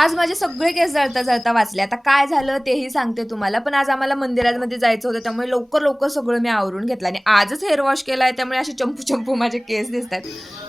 आज माझे सगळे केस जळता जळता वाचले. आता काय झालं तेही सांगते तुम्हाला. पण आज आम्हाला मंदिरामध्ये जायचं होतं त्यामुळे लवकर लवकर सगळं मी आवरून घेतलं. आणि आजच हेअर वॉश केला आहे त्यामुळे असे चंपू चंपू माझे केस दिसतात.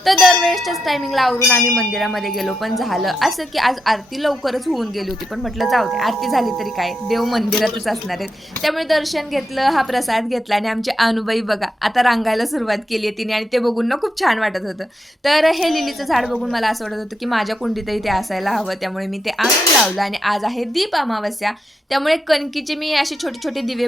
तर दरवेळेसच्याच टायमिंगला आवरून आम्ही मंदिरामध्ये गेलो. पण झालं असं की आज आरती लवकरच होऊन गेली होती. पण म्हटलं जाऊ दे आरती झाली तरी काय? देव मंदिरातच असणार आहेत. त्यामुळे दर्शन घेतलं हा प्रसाद घेतला आणि आमची अनुबाई बघा आता रांगायला सुरुवात केली आहे तिने आणि ते बघून ना खूप छान वाटत होतं. तर हे लिलीचं झाड बघून मला असं वाटत होतं की माझ्या कुंडीतही ते असायला हवं. त्यामुळे मी ते आणून लावलं आणि आज आहे दीप अमावस्या. त्यामुळे कणकीचे मी असे छोटे छोटे दिवे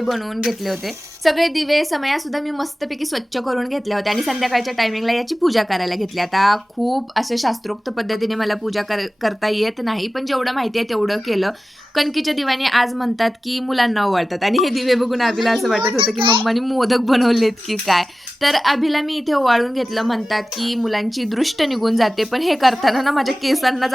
बनवून घेतले होते. सगळे दिवे समया सुद्धा मी मस्तपैकी स्वच्छ करून घेतले होते आणि संध्याकाळच्या टायमिंगला याची पूजा करायला घेतली. आता खूप असे शास्त्रोक्त पद्धतीने मला पूजा कर करता येत नाही पण जेवढं माहिती आहे तेवढं केलं. कणकीच्या दिव्याने आज म्हणतात की मुलांना ओवाळतात आणि हे दिवे बघून अभिला असं वाटत होतं की मम्मानी मोदक बनवलेत की काय? तर अभिला मी इथे ओवाळून घेतलं. म्हणतात की मुलांची दृष्ट निघून जाते पण हे करताना ना माझ्या केसांनाच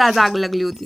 आज आग लागली होती.